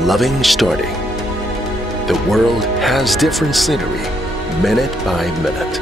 loving starting. The world has different scenery, minute by minute.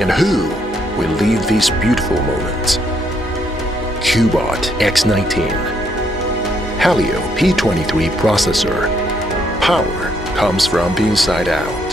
And who will leave these beautiful moments? Cubot X19 Helio P23 processor. Power comes from the inside out.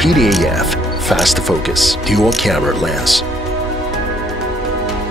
PDAF Fast Focus Dual Camera Lens.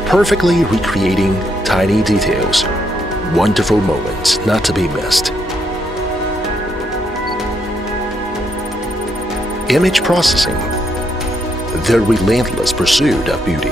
Perfectly recreating tiny details. Wonderful moments not to be missed. Image processing. The relentless pursuit of beauty.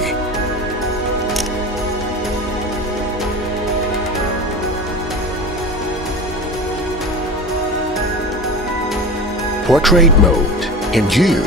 Portrait mode, and you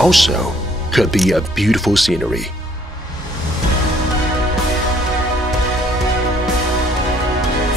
also could be a beautiful scenery.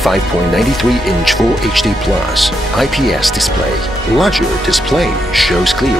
Five point ninety three inch Full HD Plus IPS display. Larger display shows clearer.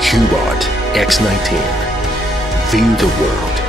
Cubot X19. View the world.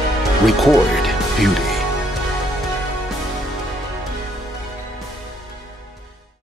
Record beauty.